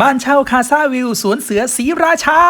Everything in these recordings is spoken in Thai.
บ้านเช่าคาซาวิวสวนเสือศรีราชา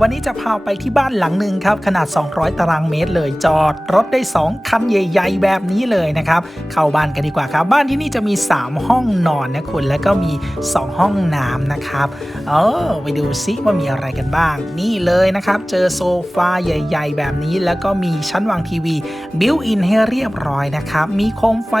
วันนี้จะพาไปที่บ้านหลังหนึ่งครับ ขนาด 200 ตารางเมตรเลยจอด รถได้ 2 คันใหญ่ ๆ แบบนี้เลยนะครับ เข้าบ้านกันดีกว่าครับ บ้านที่นี่จะมี 3 ห้องนอนนะคุณ แล้วก็มี 2 ห้องน้ำนะครับ เออไปดูซิว่ามีอะไรกันบ้าง นี่เลยนะครับ เจอโซฟาใหญ่ ๆ แบบนี้ แล้วก็มีชั้นวางทีวีบิวอินให้เรียบร้อยนะครับ มีโคมไฟ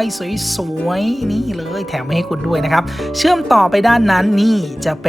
สวยๆนี่เลยแถมให้คุณด้วยนะครับ เชื่อมต่อไปด้านนั้นนี่จะเป็น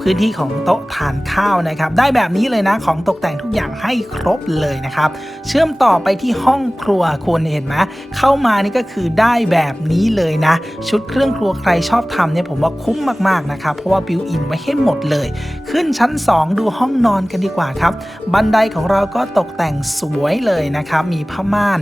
พื้นที่ของโต๊ะทานข้าวนะครับ ได้แบบนี้เลยนะของตกแต่งทุกอย่างให้ครบเลยนะครับ เชื่อมต่อไปที่ห้องครัวคุณเห็นไหมเข้ามานี่ก็คือได้แบบนี้เลยนะ ชุดเครื่องครัวใครชอบทำเนี่ยผมว่าคุ้มมากๆนะครับ เพราะว่าบิวอินไว้ให้หมดเลย ขึ้นชั้น 2 ดูห้องนอนกันดีกว่าครับ บันไดของเราก็ตกแต่งสวยเลยนะครับ มีผ้าม่าน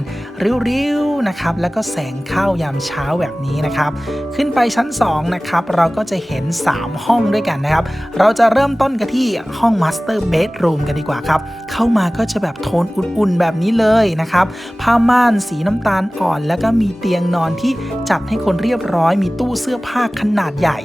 ริ้วๆนะครับ แล้วก็แสงเข้ายามเช้าแบบนี้นะครับ ขึ้นไปชั้น2นะครับ เราก็จะเห็น 3 ห้องด้วยกันนะครับ เราจะเริ่มต้นกันที่ห้อง Master Bedroom กันดีกว่าครับ เข้ามาก็จะแบบโทนอุ่นๆแบบนี้เลยนะครับ ผ้าม่านสีน้ำตาลอ่อน แล้วก็มีเตียงนอนที่จัดให้คนเรียบร้อย มีตู้เสื้อผ้าขนาดใหญ่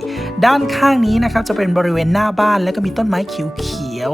ด้านข้างนี้นะครับจะเป็นบริเวณหน้าบ้านแล้วก็มีต้นไม้เขียว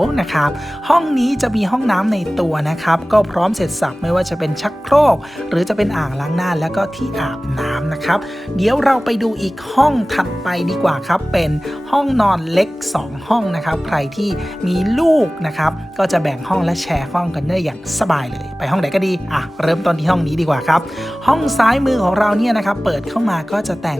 ๆนะครับ ห้องนี้จะมีห้องน้ำในตัวนะครับ ก็พร้อมเสร็จสับไม่ว่าจะเป็นชักโครก หรือจะเป็นอ่างล้างหน้าแล้วก็ที่อาบน้ำนะครับ เดี๋ยวเราไปดูอีกห้องถัดไปดีกว่าครับ เป็นห้องนอนเล็ก 2 ห้องนะครับ ใครที่มีลูกนะครับ ก็จะแบ่งห้องและแชร์ห้องกันได้อย่างสบายเลย ไปห้องไหนก็ดีอะเริ่มต้นที่ห้องนี้ดีกว่าครับ ห้องซ้ายมือของเราเนี่ยนะครับ เปิดเข้ามาก็จะแต่ง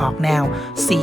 ออกแนว สี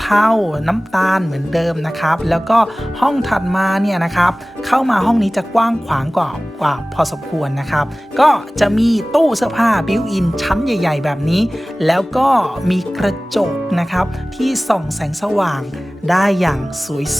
เทาๆน้ำตาลเหมือนเดิมนะครับ แล้วก็ห้องถัดมาเนี่ยนะครับ เข้ามาห้องนี้จะกว้างขวางกว่ากว่าพอสมควรนะครับ ก็จะมีตู้เสื้อผ้าบิวอินชั้นใหญ่ ๆ แบบนี้ แล้วก็มีกระจกนะครับ ที่ส่องแสงสว่างได้อย่าง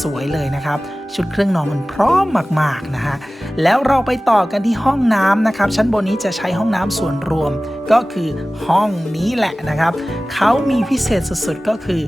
สวยๆเลยนะครับ ชุดเครื่องนอนมันพร้อมมากๆนะฮะแล้วเราไปต่อกันที่ห้องน้ำนะครับ ชั้นบนนี้จะใช้ห้องน้ำส่วนรวม ก็คือห้องนี้แหละนะครับเขามีพิเศษสุดๆก็คือ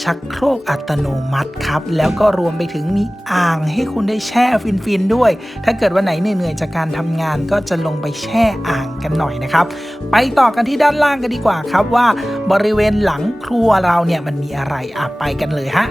ชักโครกอัตโนมัติครับ แล้วก็รวมไปถึงมีอ่างให้คุณได้แช่ฟินๆด้วย ถ้าเกิดวันไหนเหนื่อยๆจากการทำงานก็จะลงไปแช่อ่างกันหน่อยนะครับ ไปต่อกันที่ด้านล่างกันดีกว่าครับว่าบริเวณหลังครัวเราเนี่ยมันมีอะไรอะไปกันเลยฮะ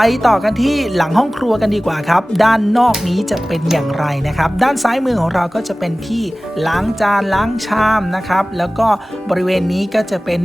ไปต่อกันที่หลังห้องครัวกันดีกว่าครับ ด้านนอกนี้จะเป็นอย่างไรนะครับ ด้านซ้ายมือของเราก็จะเป็นที่ล้างจานล้างชามนะครับ แล้วก็บริเวณนี้ก็จะเป็น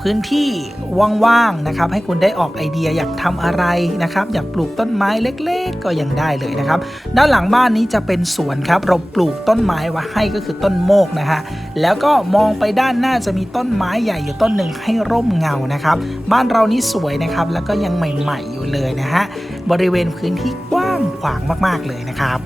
พื้นที่ว่างๆนะครับ ให้คุณได้ออกไอเดียอยากทำอะไรนะครับ อยากปลูกต้นไม้เล็กๆ ก็ยังได้เลยนะครับ ด้านหลังบ้านนี้จะเป็นสวนครับ เราปลูกต้นไม้ไว้ให้ก็คือต้นโมกนะฮะแล้วก็มองไปด้านหน้าจะมีต้นไม้ใหญ่อยู่ต้นหนึ่งให้ร่มเงานะครับ บ้านเรานี่สวยนะครับ แล้วก็ยังใหม่ๆอยู่เลยนะฮะบริเวณพื้นที่กว้างขวางมากๆเลยนะครับ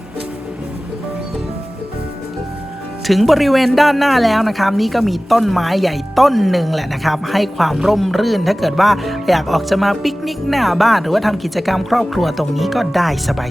ถึงบริเวณด้านหน้าแล้วนะครับ นี่ก็มีต้นไม้ใหญ่ต้นหนึ่งแหละนะครับ ให้ความร่มรื่นถ้าเกิดว่าอยากออกจะมาปิกนิกหน้าบ้าน หรือว่าทำกิจกรรมครอบครัวตรงนี้ก็ได้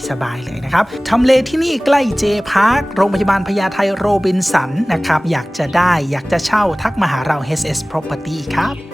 สบายๆเลยนะครับทำเลที่นี่ใกล้เจพาร์คโรงพยาบาลพญาไทโรบินสันนะครับ อยากจะได้อยากจะเช่าทักมาหาเรา HS Property ครับ